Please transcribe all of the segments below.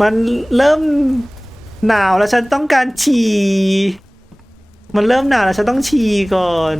มันเริ่มหนาวแล้วฉันต้องการฉี่ มันเริ่มหนาวแล้วฉันต้องฉี่ก่อน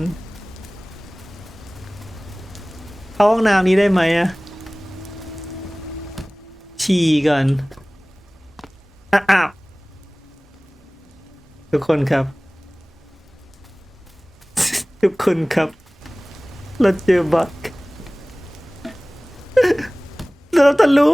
เข้าห้องน้ำนี้ได้ไหมอะฉี่ก่อนอ้าวทุกคนครับ ทุกคนครับ เราเจอบักเราทะลุ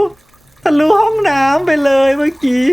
ทะลุห้องน้ำไปเลยเมื่อกี้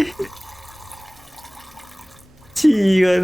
ฉี่กัน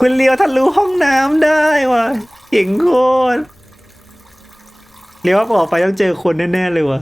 คุณเลียวทะลุห้องน้ำได้ว่ะเก่งโคตรเลียวว่าออกไปต้องเจอคนแน่ๆเลยว่ะ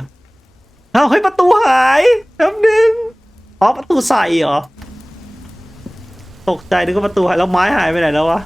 เอาเฮ้ยประตูหายแป๊บนึงอ๋อประตูใส่เหรอตกใจนึกว่าประตูหายแล้วไม้หายไปไหนแล้ววะ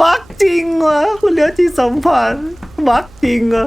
บักจริงวะคุณเลี้ยวจีสัมพันธ์บักจริงวะ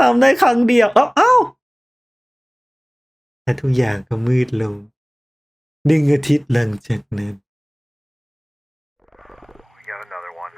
ทำได้ครั้งเดียวอ้าเอ้า และทุกอย่างก็มืดลงหนึ่งอาทิตย์หลังจากนั้น We got another one.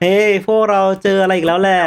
เฮ้ยพวกเราเจออะไรอีกแล้วแหละ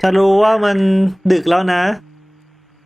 ฉันรู้ว่ามันดึกแล้วนะ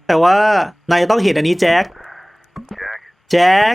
แต่ว่านายต้องเห็นอันนี้แจ็ค แจ็ค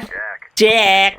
แจ็ค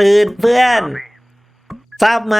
ตื่นเพื่อน ทราบไหม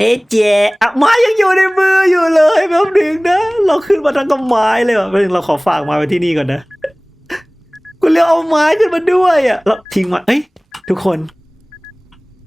เอ๊ะเจอะไม้ยังอยู่ในมืออยู่เลยแป๊บหนึงนะ เราขึ้นมาทั้งกับไม้เลยว่ะแป๊บนึงเราขอฝากไมาไว้ที่นี่ก่อนนะคุณเรียกเอาไม้ขึ้นมาด้วยอะแล้วทิ้งไว้เอ้ยทุกคน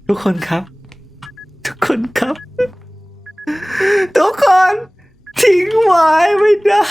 ทุกคนครับ ทุกคนครับ ทุกคน ทิ้งไม้ไม่ได้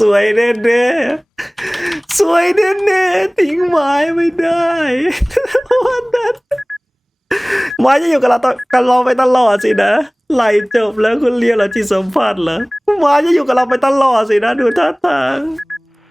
สวยแน่ๆสวยแน่ๆทิ้งไม้ไม่ได้ วันนั้นไม้จะอยู่กับเราต่อกับเราไปตลอดสินะไหลจบแล้วคุณเรียนเหรอจิตสัมผัสเหรอไม้จะอยู่กับเราไปตลอดสินะดูท่าทาง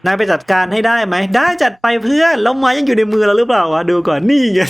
นายไปจัดการให้ได้ไหม ได้จัดไปเพื่อนแล้วไม้ยังอยู่ในมือเราหรือเปล่าวะดูก่อนนี่ไง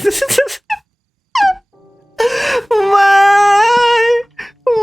ไม้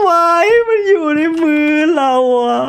ไม้มันอยู่ในมือเราอะ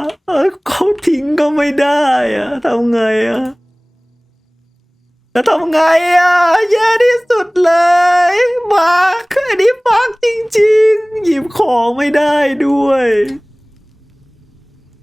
เขาทิ้งก็ไม่ได้อะทำไงอะแล้วทำไงอะแย่ที่สุดเลยมาแค่นี้ปักจริงๆ หยิบของไม่ได้ด้วย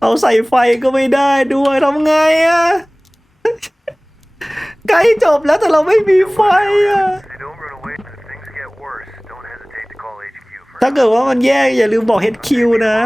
เอาใส่ไฟก็ไม่ได้ด้วยทำไงอะใกล้จบแล้วแต่เราไม่มีไฟอะถ้าเกิดว่ามันแย่อย่าลืมบอก HQ นะ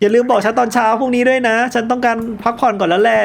อย่าลืมบอกฉันตอนเช้าพรุ่งนี้ด้วยนะ ฉันต้องการพักผ่อนก่อนแล้วแหละ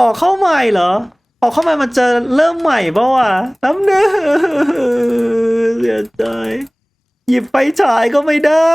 ออกเข้าใหม่เหรอ ออกเข้าใหมามันจะเริ่มใหม่ปะวะน้ำเนื้อเสียใจ หยิบไฟฉายก็ไม่ได้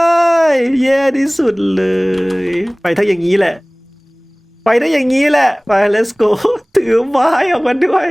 แย่ที่สุดเลย ไปถ้าอย่างนี้แหละ ไปถ้าอย่างนี้แหละ ไป let's go ถือไม้ออกมาด้วย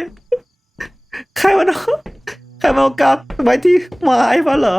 ใครมันเอาะใครมาเอากลับไว้ที่ไม้ปะเหรอ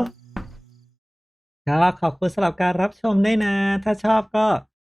ครับขอบคุณสำหรับการรับชมด้วยนะ ถ้าชอบก็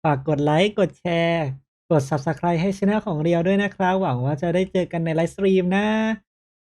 ฝากกดไลค์กดแชร์ กด Subscribe ให้ช่องของเรียวด้วยนะครับ หวังว่าจะได้เจอกันในไลฟ์สตรีมนะ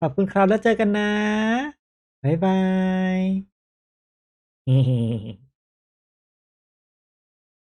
ขอบคุณครับแล้วเจอกันนะ บ๊ายบาย 嘿嘿嘿嘿